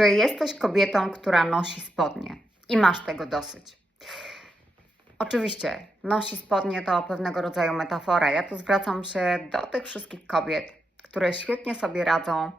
Czy jesteś kobietą, która nosi spodnie i masz tego dosyć? Oczywiście, nosi spodnie to pewnego rodzaju metafora. Ja tu zwracam się do tych wszystkich kobiet, które świetnie sobie radzą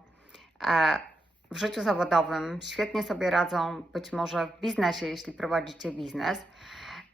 e, w życiu zawodowym, świetnie sobie radzą być może w biznesie, jeśli prowadzicie biznes,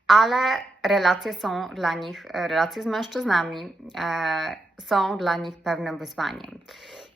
ale relacje są dla nich, relacje z mężczyznami e, są dla nich pewnym wyzwaniem.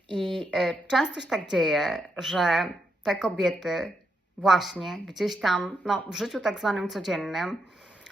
I e, często się tak dzieje, że te kobiety właśnie gdzieś tam no, w życiu tak zwanym codziennym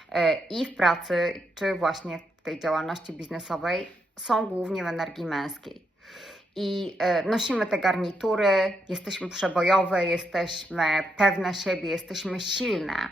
e, i w pracy, czy właśnie w tej działalności biznesowej są głównie w energii męskiej. I e, nosimy te garnitury, jesteśmy przebojowe, jesteśmy pewne siebie, jesteśmy silne.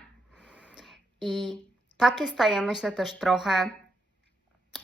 I takie stajemy się też trochę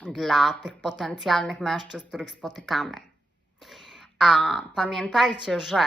dla tych potencjalnych mężczyzn, których spotykamy. A pamiętajcie, że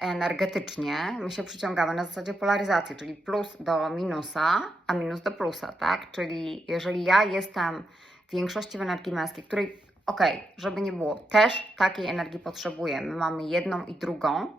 energetycznie my się przyciągamy na zasadzie polaryzacji, czyli plus do minusa, a minus do plusa, tak? Czyli jeżeli ja jestem w większości w energii męskiej, której, okej, żeby nie było, też takiej energii potrzebujemy, mamy jedną i drugą, y,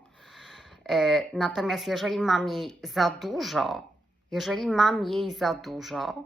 natomiast jeżeli mam jej za dużo, jeżeli mam jej za dużo,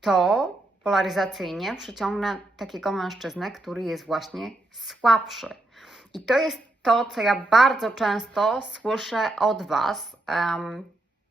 to polaryzacyjnie przyciągnę takiego mężczyznę, który jest właśnie słabszy. I to jest to, co ja bardzo często słyszę od Was em,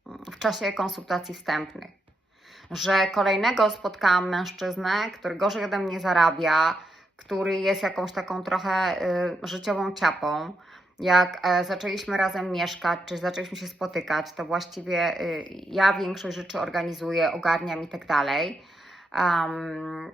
w czasie konsultacji wstępnych. Że kolejnego spotkałam mężczyznę, który gorzej ode mnie zarabia, który jest jakąś taką trochę y, życiową ciapą. Jak e, zaczęliśmy razem mieszkać, czy zaczęliśmy się spotykać, to właściwie y, ja większość rzeczy organizuję, ogarniam i tak dalej. Um,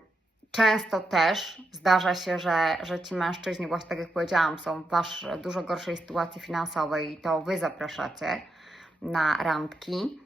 często też zdarza się, że, że ci mężczyźni, właśnie tak jak powiedziałam, są w wasz dużo gorszej sytuacji finansowej i to wy zapraszacie na randki.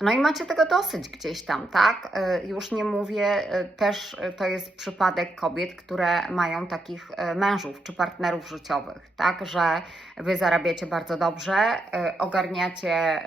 No i macie tego dosyć gdzieś tam, tak? Y, Już nie mówię, y, też y, to jest przypadek kobiet, które mają takich mężów czy partnerów życiowych, tak? Że wy zarabiacie bardzo dobrze, ogarniacie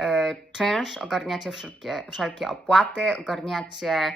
czynsz, ogarniacie wszelkie, wszelkie opłaty, ogarniacie,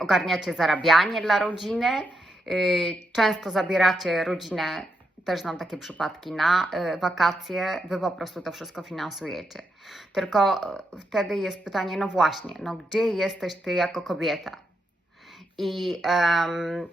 ogarniacie zarabianie dla rodziny, y, często zabieracie rodzinę też znam takie przypadki na y, wakacje, wy po prostu to wszystko finansujecie. Tylko wtedy jest pytanie, no właśnie, no gdzie jesteś ty jako kobieta? I em,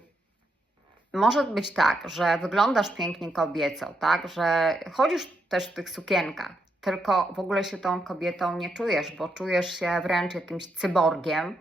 może być tak, że wyglądasz pięknie kobieco, tak, że chodzisz też w tych sukienkach, tylko w ogóle się tą kobietą nie czujesz, bo czujesz się wręcz jakimś cyborgiem,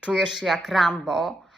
czujesz się jak Rambo,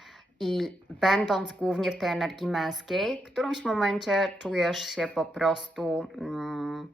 i będąc głównie w tej energii męskiej, w którymś momencie czujesz się po prostu mm,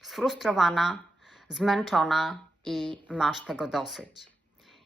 sfrustrowana, zmęczona i masz tego dosyć.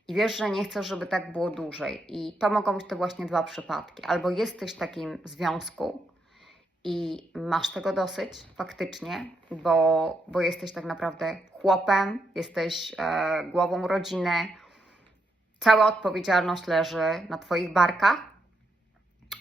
I wiesz, że nie chcesz, żeby tak było dłużej. I to mogą być te właśnie dwa przypadki. Albo jesteś w takim związku i masz tego dosyć faktycznie, bo, bo jesteś tak naprawdę chłopem, jesteś e, głową rodziny, cała odpowiedzialność leży na Twoich barkach,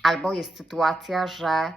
albo jest sytuacja, że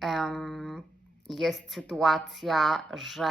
em, jest sytuacja, że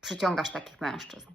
przyciągasz takich mężczyzn.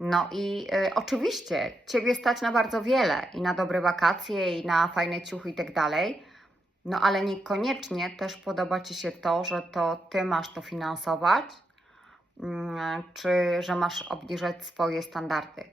No i y, oczywiście Ciebie stać na bardzo wiele i na dobre wakacje, i na fajne ciuchy i tak dalej. No ale niekoniecznie też podoba Ci się to, że to Ty masz to finansować, mm, czy że masz obniżać swoje standardy,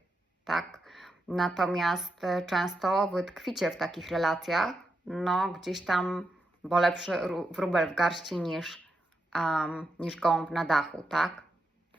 tak? Natomiast e, często wy tkwicie w takich relacjach, no gdzieś tam, bo lepszy wróbel w garści niż, um, niż gołąb na dachu, tak?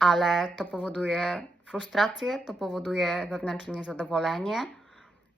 Ale to powoduje frustrację, to powoduje wewnętrzne niezadowolenie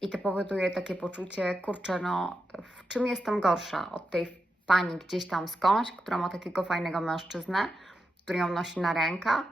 i to powoduje takie poczucie, kurczę, no w czym jestem gorsza od tej pani gdzieś tam skądś, która ma takiego fajnego mężczyznę, który ją nosi na rękach,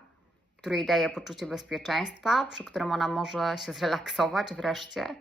który daje poczucie bezpieczeństwa, przy którym ona może się zrelaksować wreszcie.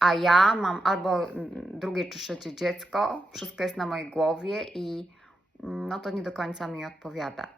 A ja mam albo mm, drugie czy trzecie dziecko, wszystko jest na mojej głowie i mm, no to nie do końca mi odpowiada.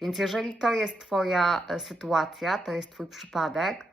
Więc jeżeli to jest Twoja e, sytuacja, to jest Twój przypadek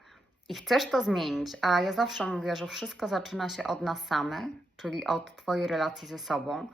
i chcesz to zmienić, a ja zawsze mówię, że wszystko zaczyna się od nas samych, czyli od Twojej relacji ze sobą,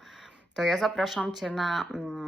to ja zapraszam Cię na mm,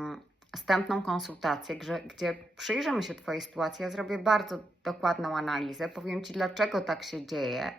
wstępną konsultację, gdzie, gdzie przyjrzymy się Twojej sytuacji. Ja zrobię bardzo dokładną analizę, powiem Ci, dlaczego tak się dzieje.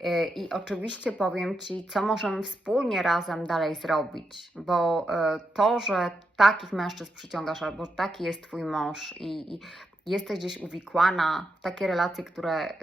Yy, I oczywiście powiem Ci, co możemy wspólnie razem dalej zrobić, bo yy, to, że takich mężczyzn przyciągasz, albo taki jest twój mąż i, i jesteś gdzieś uwikłana w takie relacje, które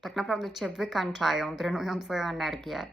tak naprawdę cię wykańczają, drenują twoją energię,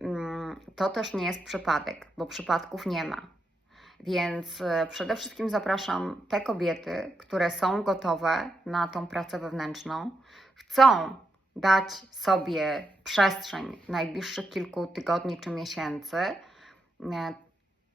mm, to też nie jest przypadek, bo przypadków nie ma. Więc e, przede wszystkim zapraszam te kobiety, które są gotowe na tą pracę wewnętrzną, chcą dać sobie przestrzeń najbliższych kilku tygodni czy miesięcy e,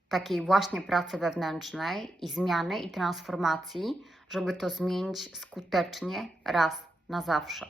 takiej właśnie pracy wewnętrznej i zmiany i transformacji, żeby to zmienić skutecznie raz na zawsze.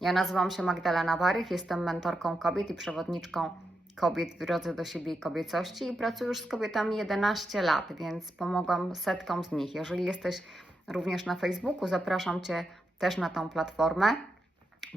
Ja nazywam się Magdalena Barych, jestem mentorką kobiet i przewodniczką kobiet w drodze do siebie i kobiecości i pracuję już z kobietami 11 lat, więc pomogłam setkom z nich. Jeżeli jesteś również na Facebooku, zapraszam Cię też na tą platformę.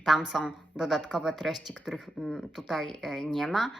Tam są dodatkowe treści, których mm, tutaj e, nie ma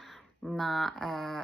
na,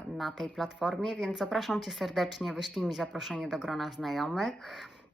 e, na tej platformie, więc zapraszam Cię serdecznie. Wyślij mi zaproszenie do grona znajomych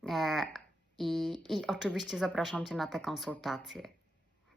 e, i, i oczywiście zapraszam Cię na te konsultacje.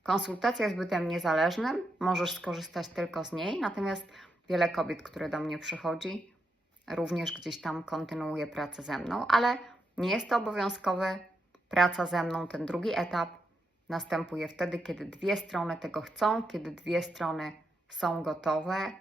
Konsultacja jest bytem niezależnym, możesz skorzystać tylko z niej, natomiast wiele kobiet, które do mnie przychodzi, również gdzieś tam kontynuuje pracę ze mną, ale nie jest to obowiązkowe. Praca ze mną, ten drugi etap, następuje wtedy, kiedy dwie strony tego chcą, kiedy dwie strony są gotowe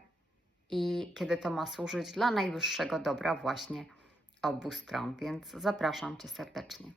i kiedy to ma służyć dla najwyższego dobra właśnie obu stron. Więc zapraszam Cię serdecznie.